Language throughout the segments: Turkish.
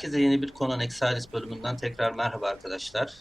Herkese yeni bir Conan Exiles bölümünden tekrar merhaba arkadaşlar.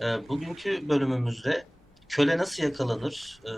Ee, bugünkü bölümümüzde köle nasıl yakalanır, ee,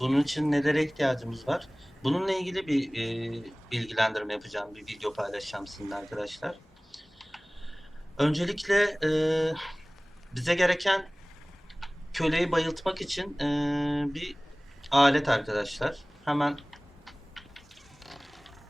bunun için nelere ihtiyacımız var, bununla ilgili bir e, bilgilendirme yapacağım, bir video paylaşacağım sizinle arkadaşlar. Öncelikle e, bize gereken köleyi bayıltmak için e, bir alet arkadaşlar. Hemen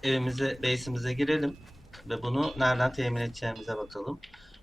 evimize, base'imize girelim ve bunu nereden temin edeceğimize bakalım.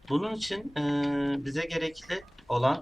Bunun için e, bize gerekli olan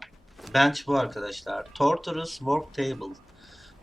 bench bu arkadaşlar. Torturous Work Table.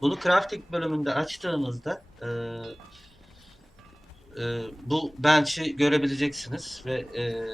Bunu crafting bölümünde açtığınızda e, e, bu bench'i görebileceksiniz ve e,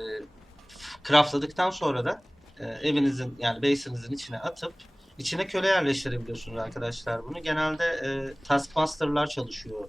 craftladıktan sonra da e, evinizin yani base'inizin içine atıp içine köle yerleştirebiliyorsunuz arkadaşlar bunu. Genelde e, taskmaster'lar çalışıyor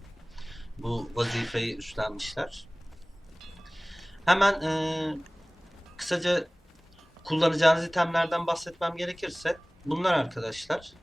bu vazifeyi üstlenmişler. Hemen e, kısaca kullanacağınız itemlerden bahsetmem gerekirse bunlar arkadaşlar.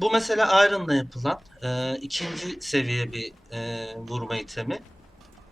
Bu mesela Iron'la yapılan e, ikinci seviye bir e, vurma itemi.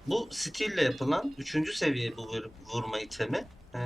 Bu Steel ile yapılan üçüncü seviye bu vur- vurma itemi. E,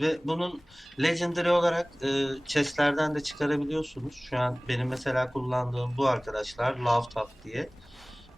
ve bunun Legendary olarak e, chestlerden de çıkarabiliyorsunuz. Şu an benim mesela kullandığım bu arkadaşlar Love Top diye.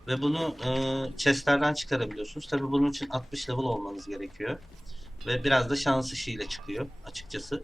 Ve bunu e, chestlerden çıkarabiliyorsunuz. Tabi bunun için 60 level olmanız gerekiyor. Ve biraz da şans işiyle çıkıyor açıkçası.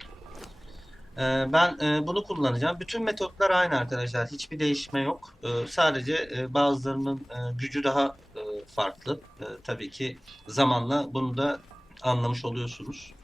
E, ben e, bunu kullanacağım. Bütün metotlar aynı arkadaşlar. Hiçbir değişme yok. E, sadece e, bazılarının e, gücü daha e, farklı. E, tabii ki zamanla bunu da anlamış oluyorsunuz.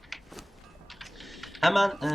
Hemen e,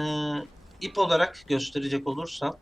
ip olarak gösterecek olursam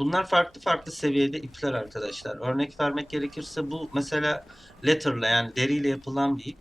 Bunlar farklı farklı seviyede ipler arkadaşlar. Örnek vermek gerekirse bu mesela letter'la yani deriyle yapılan bir ip.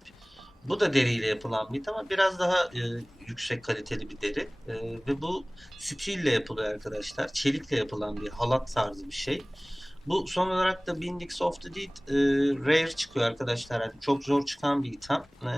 Bu da deriyle yapılan bir ip ama biraz daha e, yüksek kaliteli bir deri. E, ve bu steel ile yapılıyor arkadaşlar. Çelikle yapılan bir halat tarzı bir şey. Bu son olarak da Bindix of the Dead e, rare çıkıyor arkadaşlar. Yani çok zor çıkan bir item. E,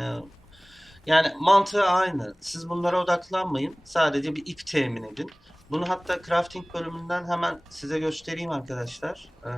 yani mantığı aynı. Siz bunlara odaklanmayın. Sadece bir ip temin edin. Bunu hatta crafting bölümünden hemen size göstereyim arkadaşlar. Ee,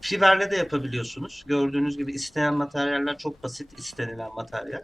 fiberle de yapabiliyorsunuz. Gördüğünüz gibi isteyen materyaller çok basit istenilen materyal.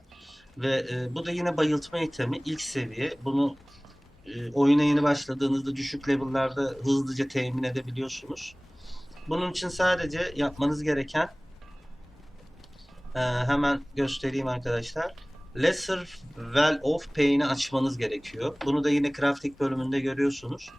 Ve e, bu da yine bayıltma itemi ilk seviye. Bunu e, oyuna yeni başladığınızda düşük level'larda hızlıca temin edebiliyorsunuz. Bunun için sadece yapmanız gereken e, hemen göstereyim arkadaşlar. Lesser Well of Pain'i açmanız gerekiyor. Bunu da yine crafting bölümünde görüyorsunuz.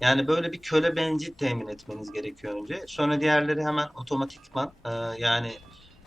Yani böyle bir köle benci temin etmeniz gerekiyor önce. Sonra diğerleri hemen otomatikman e, yani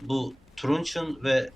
bu Truncheon ve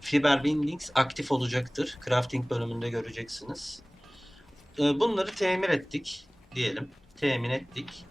Fiber Bindings aktif olacaktır. Crafting bölümünde göreceksiniz. E, bunları temin ettik diyelim. Temin ettik.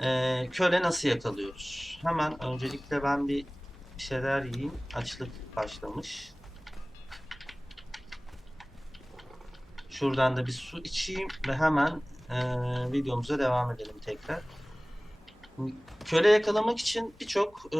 E, köle nasıl yakalıyoruz? Hemen öncelikle ben bir şeyler yiyeyim. Açlık başlamış. Şuradan da bir su içeyim ve hemen e, videomuza devam edelim tekrar. Köle yakalamak için birçok e,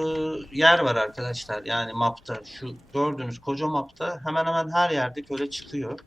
yer var arkadaşlar. Yani mapta şu gördüğünüz koca mapta hemen hemen her yerde köle çıkıyor.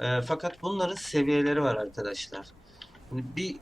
E, fakat bunların seviyeleri var arkadaşlar. Bir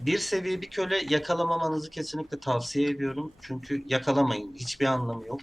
bir seviye bir köle yakalamamanızı kesinlikle tavsiye ediyorum. Çünkü yakalamayın. Hiçbir anlamı yok.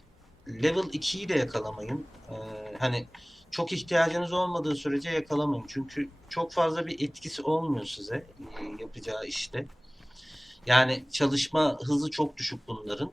Level 2'yi de yakalamayın. E, hani çok ihtiyacınız olmadığı sürece yakalamayın. Çünkü çok fazla bir etkisi olmuyor size e, yapacağı işte. Yani çalışma hızı çok düşük bunların.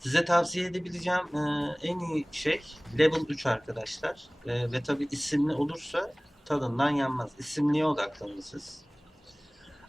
Size tavsiye edebileceğim e, en iyi şey level 3 arkadaşlar. E, ve tabi isimli olursa tadından yanmaz. İsimliye odaklanın.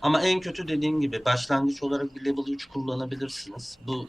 Ama en kötü dediğim gibi başlangıç olarak bir level 3 kullanabilirsiniz. Bu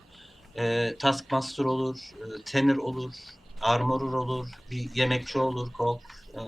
e, Taskmaster olur, e, Tenor olur, Armorur olur, bir yemekçi olur, kok. E,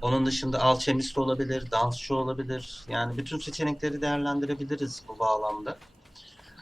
onun dışında alchemist olabilir, dansçı olabilir. Yani bütün seçenekleri değerlendirebiliriz bu bağlamda.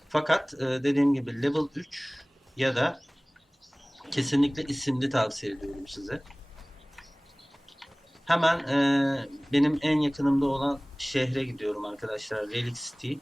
Fakat e, dediğim gibi level 3 ya da kesinlikle isimli tavsiye ediyorum size. Hemen e, benim en yakınımda olan şehre gidiyorum arkadaşlar. Relic City.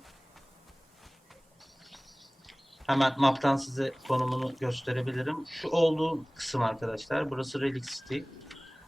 Hemen map'tan size konumunu gösterebilirim. Şu olduğu kısım arkadaşlar. Burası Relic City.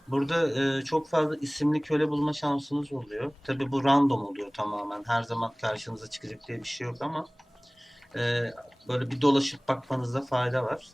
Burada e, çok fazla isimli köle bulma şansınız oluyor. Tabi bu random oluyor tamamen. Her zaman karşınıza çıkacak diye bir şey yok ama e, böyle bir dolaşıp bakmanızda fayda var.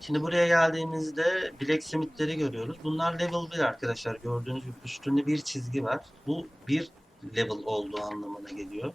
Şimdi buraya geldiğimizde Blacksmith'leri görüyoruz. Bunlar level 1 arkadaşlar. Gördüğünüz gibi üstünde bir çizgi var. Bu bir level olduğu anlamına geliyor.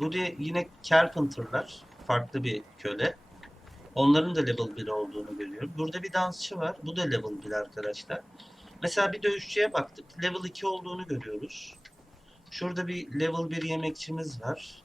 Bu da yine Carpenter'lar. Farklı bir köle. Onların da level 1 olduğunu görüyorum. Burada bir dansçı var. Bu da level 1 arkadaşlar. Mesela bir dövüşçüye baktık. Level 2 olduğunu görüyoruz. Şurada bir level 1 yemekçimiz var.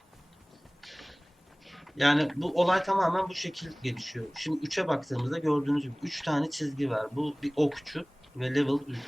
Yani bu olay tamamen bu şekil gelişiyor. Şimdi 3'e baktığımızda gördüğünüz gibi 3 tane çizgi var. Bu bir okçu ve level 3.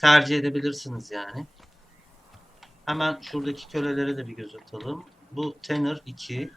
Tercih edebilirsiniz yani. Hemen şuradaki kölelere de bir göz atalım. Bu Tenor 2.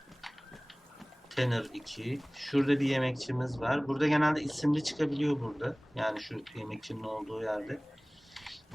Tenor 2. Şurada bir yemekçimiz var. Burada genelde isimli çıkabiliyor burada. Yani şu yemekçinin olduğu yerde.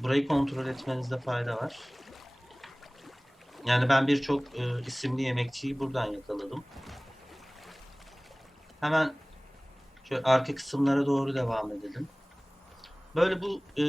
Burayı kontrol etmenizde fayda var. Yani ben birçok e, isimli yemekçiyi buradan yakaladım. Hemen şöyle arka kısımlara doğru devam edelim. Böyle bu e,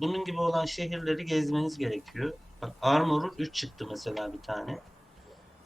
bunun gibi olan şehirleri gezmeniz gerekiyor. Bak Armor'un 3 çıktı mesela bir tane.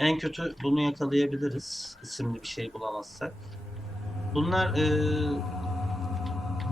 En kötü bunu yakalayabiliriz. isimli bir şey bulamazsak. Bunlar e,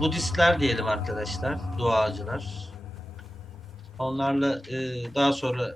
Budistler diyelim arkadaşlar. Duacılar. Onlarla e, daha sonra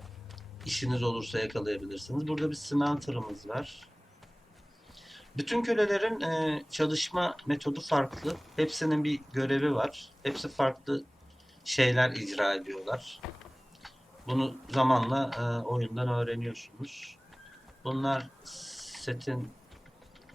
işiniz olursa yakalayabilirsiniz. Burada bir smelter'ımız var. Bütün kölelerin e, çalışma metodu farklı. Hepsinin bir görevi var. Hepsi farklı şeyler icra ediyorlar. Bunu zamanla e, oyundan öğreniyorsunuz. Bunlar setin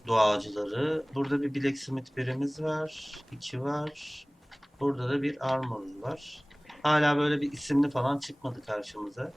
doğacıları. Burada bir blacksmith birimiz var. iki var. Burada da bir armor var. Hala böyle bir isimli falan çıkmadı karşımıza.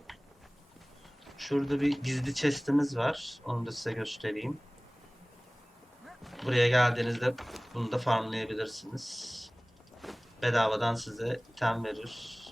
Şurada bir gizli chest'imiz var. Onu da size göstereyim. Buraya geldiğinizde bunu da farmlayabilirsiniz. Bedavadan size item verir.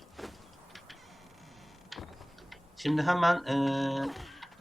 Şimdi hemen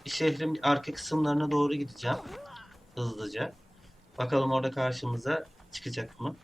bir şehrin arka kısımlarına doğru gideceğim. Hızlıca. Bakalım orada karşımıza çıkacak mı?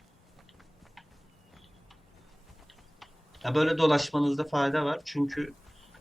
Ya böyle dolaşmanızda fayda var. Çünkü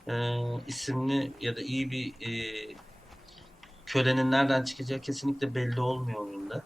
e, isimli ya da iyi bir e, kölenin nereden çıkacağı kesinlikle belli olmuyor oyunda.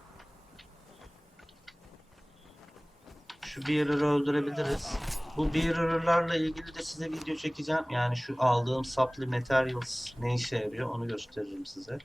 Şu bearer'ı öldürebiliriz. Bu bearer'larla ilgili de size video çekeceğim. Yani şu aldığım supply materials ne işe yarıyor onu gösteririm size.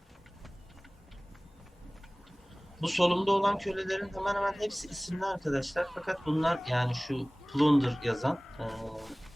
Bu solumda olan kölelerin hemen hemen hepsi isimli arkadaşlar. Fakat bunlar yani şu plunder yazan e,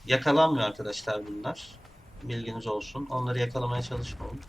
yakalanmıyor arkadaşlar bunlar. Bilginiz olsun. Onları yakalamaya çalışmayın.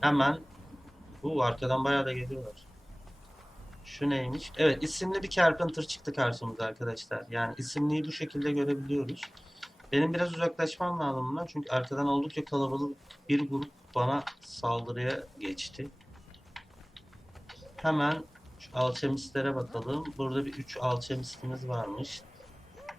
Hemen bu arkadan bayağı da geliyorlar. Şu neymiş? Evet isimli bir Carpenter çıktı karşımıza arkadaşlar. Yani isimliyi bu şekilde görebiliyoruz. Benim biraz uzaklaşmam lazım bundan. Çünkü arkadan oldukça kalabalık bir grup bana saldırıya geçti. Hemen şu alchemistlere bakalım. Burada bir 3 alchemistimiz varmış.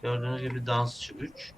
Gördüğünüz gibi dansçı 3.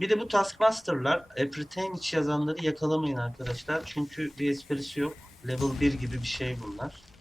Bir de bu Taskmaster'lar Apretane iç yazanları yakalamayın arkadaşlar. Çünkü bir esprisi yok. Level 1 gibi bir şey bunlar.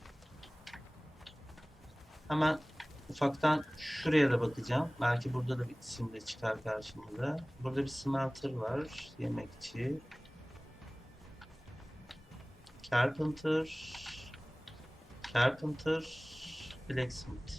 Hemen ufaktan şuraya da bakacağım. Belki burada da bir isim de çıkar karşımıza. Burada bir smelter var. Yemekçi. Carpenter. Carpenter. Blacksmith.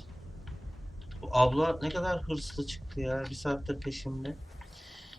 Bu abla ne kadar hırslı çıktı ya. Bir saattir peşimde.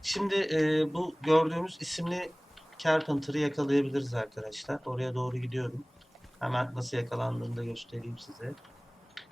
Şimdi e, bu gördüğümüz isimli Carpenter'ı yakalayabiliriz arkadaşlar. Oraya doğru gidiyorum. Hemen nasıl yakalandığını da göstereyim size.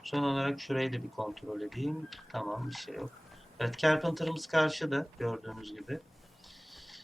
Son olarak şurayı da bir kontrol edeyim. Tamam bir şey yok. Evet Carpenter'ımız karşıda gördüğünüz gibi.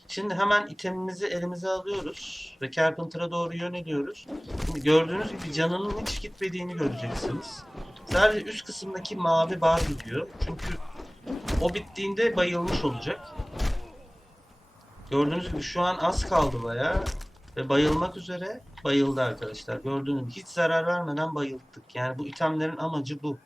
Şimdi hemen itemimizi elimize alıyoruz ve Carpenter'a doğru yöneliyoruz. Şimdi gördüğünüz gibi canının hiç gitmediğini göreceksiniz. Sadece üst kısımdaki mavi bar gidiyor. Çünkü o bittiğinde bayılmış olacak. Gördüğünüz gibi şu an az kaldı bayağı. Ve bayılmak üzere bayıldı arkadaşlar. Gördüğünüz gibi hiç zarar vermeden bayılttık. Yani bu itemlerin amacı bu.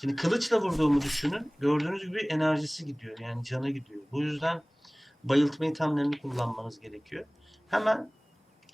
Şimdi kılıçla vurduğumu düşünün. Gördüğünüz gibi enerjisi gidiyor. Yani canı gidiyor. Bu yüzden bayıltma itemlerini kullanmanız gerekiyor. Hemen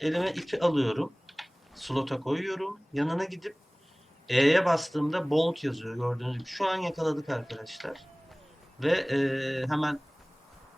elime ipi alıyorum. Slota koyuyorum. Yanına gidip E'ye bastığımda bolt yazıyor gördüğünüz gibi. Şu an yakaladık arkadaşlar. Ve e, hemen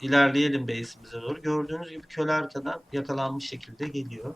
ilerleyelim base'imize doğru. Gördüğünüz gibi köle arkadan yakalanmış şekilde geliyor.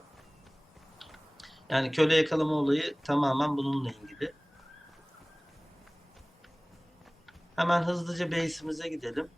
Yani köle yakalama olayı tamamen bununla ilgili. Hemen hızlıca base'imize gidelim.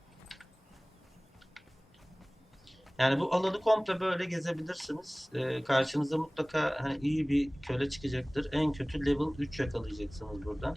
Yani bu alanı komple böyle gezebilirsiniz. Ee, karşınıza mutlaka hani iyi bir köle çıkacaktır. En kötü level 3 yakalayacaksınız buradan.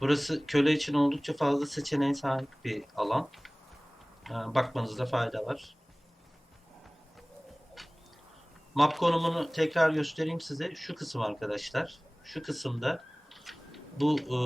Burası köle için oldukça fazla seçeneğe sahip bir alan. Ee, bakmanızda fayda var. Map konumunu tekrar göstereyim size. Şu kısım arkadaşlar. Şu kısımda bu e,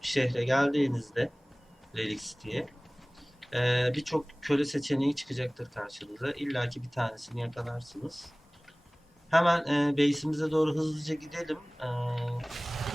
şehre geldiğinizde Relic City'ye e, birçok köle seçeneği çıkacaktır karşınıza. İlla ki bir tanesini yakalarsınız. Hemen e, base'imize doğru hızlıca gidelim. E,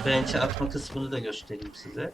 bench'e atma kısmını da göstereyim size.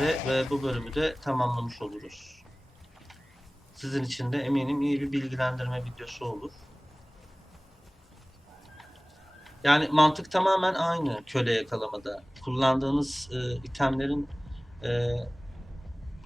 Ve, ve bu bölümü de tamamlamış oluruz. Sizin için de eminim iyi bir bilgilendirme videosu olur. Yani mantık tamamen aynı köle yakalamada. Kullandığınız e, itemlerin e,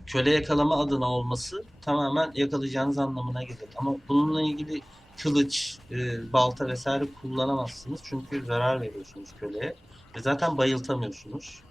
köle yakalama adına olması tamamen yakalayacağınız anlamına gelir. Ama bununla ilgili kılıç, e, balta vesaire kullanamazsınız. Çünkü zarar veriyorsunuz köleye. Ve zaten bayıltamıyorsunuz.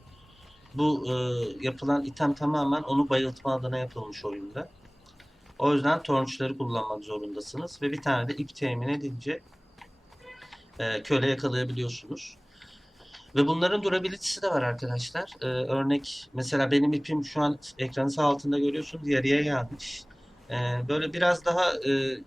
Bu e, yapılan item tamamen onu bayıltma adına yapılmış oyunda. O yüzden tornçları kullanmak zorundasınız. Ve bir tane de ip temin edince e, köle yakalayabiliyorsunuz. Ve bunların durability'si de var arkadaşlar. Ee, örnek mesela benim ipim şu an ekranın sağ altında görüyorsunuz yarıya gelmiş. Ee, böyle biraz daha e,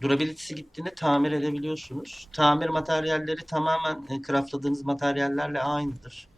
durability'si gittiğini tamir edebiliyorsunuz. Tamir materyalleri tamamen e, craftladığınız materyallerle aynıdır.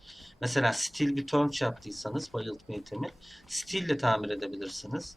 Mesela steel bir torch yaptıysanız bayıltma itemi steel ile tamir edebilirsiniz.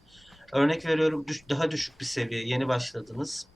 Örnek veriyorum daha düşük bir seviye yeni başladınız.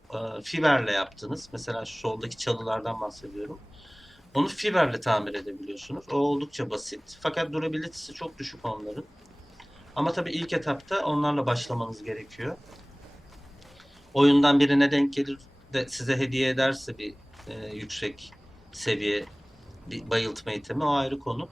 Fiberle yaptınız. Mesela şu soldaki çalılardan bahsediyorum. Onu fiberle tamir edebiliyorsunuz. O oldukça basit. Fakat durability'si çok düşük onların. Ama tabii ilk etapta onlarla başlamanız gerekiyor. Oyundan birine denk gelir de size hediye ederse bir e, yüksek seviye bir bayıltma itemi o ayrı konu.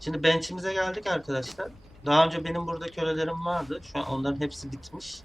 Şimdi bench'imize geldik arkadaşlar. Daha önce benim burada kölelerim vardı. Şu an onların hepsi bitmiş.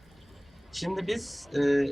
Şimdi biz e,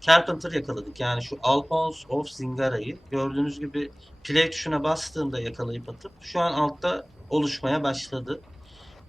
Carpenter yakaladık. Yani şu Alphonse of Zingara'yı gördüğünüz gibi play tuşuna bastığımda yakalayıp atıp şu an altta oluşmaya başladı.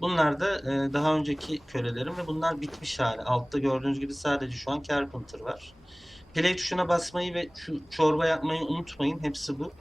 Bunlar da e, daha önceki kölelerim ve bunlar bitmiş hali. Altta gördüğünüz gibi sadece şu an Carpenter var. Play tuşuna basmayı ve şu çorba yapmayı unutmayın. Hepsi bu.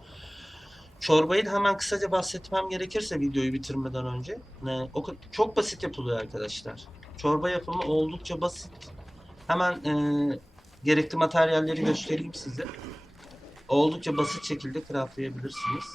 Çorbayı da hemen kısaca bahsetmem gerekirse videoyu bitirmeden önce. E, o çok basit yapılıyor arkadaşlar. Çorba yapımı oldukça basit. Hemen e, gerekli materyalleri göstereyim size. Oldukça basit şekilde craftlayabilirsiniz.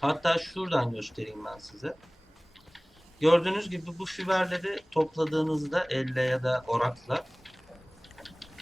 Hatta şuradan göstereyim ben size. Gördüğünüz gibi bu fiberleri topladığınızda elle ya da orakla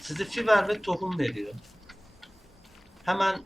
size fiber ve tohum veriyor. Hemen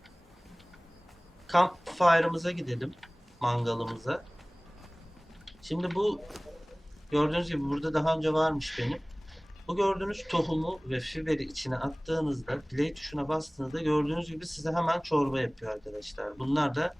campfire'ımıza gidelim. Mangalımıza. Şimdi bu gördüğünüz gibi burada daha önce varmış benim. Bu gördüğünüz tohumu ve fiberi içine attığınızda play tuşuna bastığınızda gördüğünüz gibi size hemen çorba yapıyor arkadaşlar. Bunlar da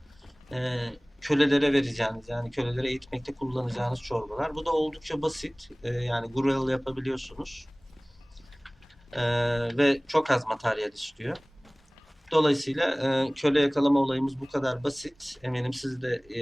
e, kölelere vereceğiniz yani kölelere eğitmekte kullanacağınız çorbalar. Bu da oldukça basit. E, yani grill yapabiliyorsunuz. E, ve çok az materyal istiyor. Dolayısıyla e, köle yakalama olayımız bu kadar basit. Eminim siz de e,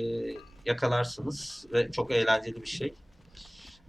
yakalarsınız ve çok eğlenceli bir şey.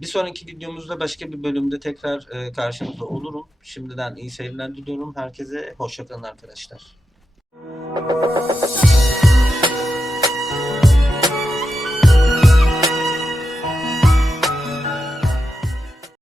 Bir sonraki videomuzda başka bir bölümde tekrar e, karşınızda olurum. Şimdiden iyi seyirler diliyorum. Herkese hoşçakalın arkadaşlar.